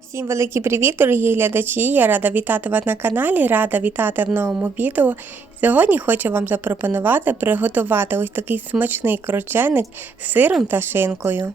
Всім великий привіт, дорогі глядачі! Я рада вітати вас на каналі, рада вітати в новому відео. Сьогодні хочу вам запропонувати приготувати ось такий смачний крученик з сиром та шинкою.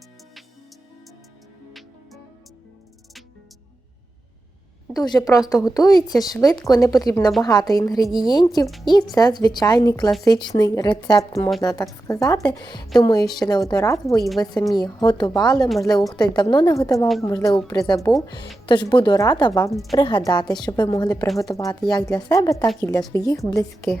Дуже просто готується, швидко, не потрібно багато інгредієнтів, і це звичайний класичний рецепт, можна так сказати. Думаю, що неодноразово і ви самі готували, можливо, хтось давно не готував, можливо, призабув. Тож буду рада вам пригадати, щоб ви могли приготувати як для себе, так і для своїх близьких.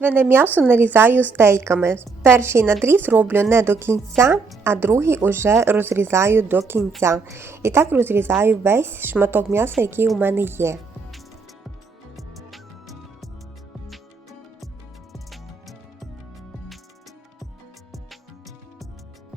Свине м'ясо нарізаю стейками. Перший надріз роблю не до кінця, а другий уже розрізаю до кінця. І так розрізаю весь шматок м'яса, який у мене є.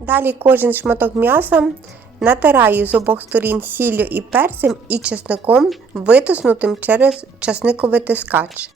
Далі кожен шматок м'яса натираю з обох сторін сіллю і перцем і чесником, витиснутим через часниковий тискач.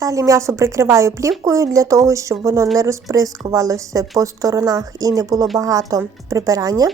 Далі м'ясо прикриваю плівкою для того, щоб воно не розприскувалося по сторонах і не було багато прибирання,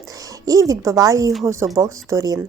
і відбиваю його з обох сторін.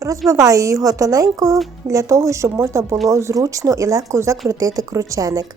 Розбиваю його тоненько для того, щоб можна було зручно і легко закрутити крученик.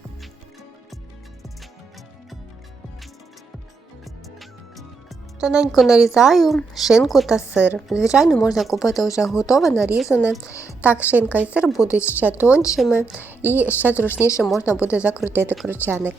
Тоненько нарізаю шинку та сир. Звичайно, можна купити вже готове, нарізане. Так, шинка і сир будуть ще тоншими і ще зручніше можна буде закрутити крученик.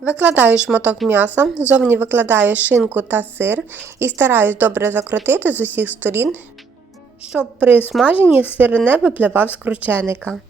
Викладаю шматок м'яса, зовні викладаю шинку та сир і стараюсь добре закрутити з усіх сторін, щоб при смаженні сир не випливав з крученика.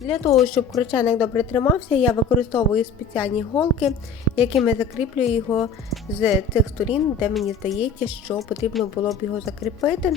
Для того, щоб крученик добре тримався, я використовую спеціальні голки, якими закріплюю його з тих сторін, де мені здається, що потрібно було б його закріпити.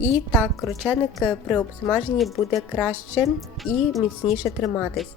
І так крученик при обсмаженні буде краще і міцніше триматись.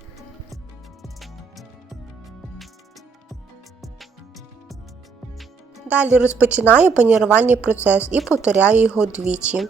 Далі розпочинаю панірувальний процес і повторяю його двічі.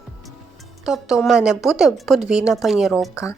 Тобто у мене буде подвійна паніровка.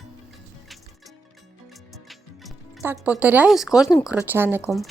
Так, повторяю з кожним кручеником.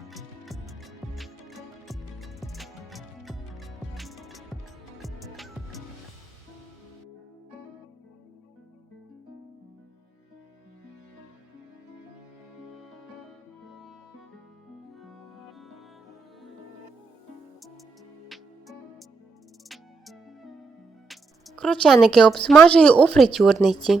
Крученики обсмажую у фритюрниці.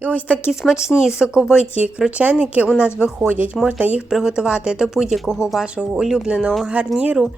І ось такі смачні соковиті крученики у нас виходять. Можна їх приготувати до будь-якого вашого улюбленого гарніру.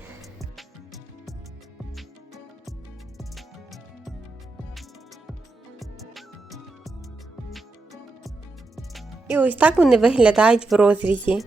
І ось так вони виглядають в розрізі.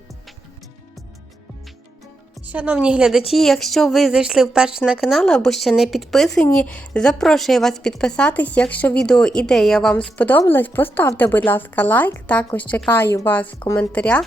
Шановні глядачі, якщо ви зайшли вперше на канал або ще не підписані, запрошую вас підписатись. Якщо відео ідея вам сподобалась, поставте, будь ласка, лайк. Також чекаю вас в коментарях.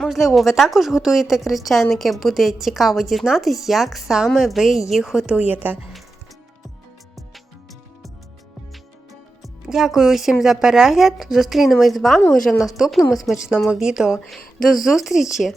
Можливо, ви також готуєте криченики, буде цікаво дізнатись, як саме ви їх готуєте. Дякую усім за перегляд. Зустрінемось з вами вже в наступному смачному відео. До зустрічі!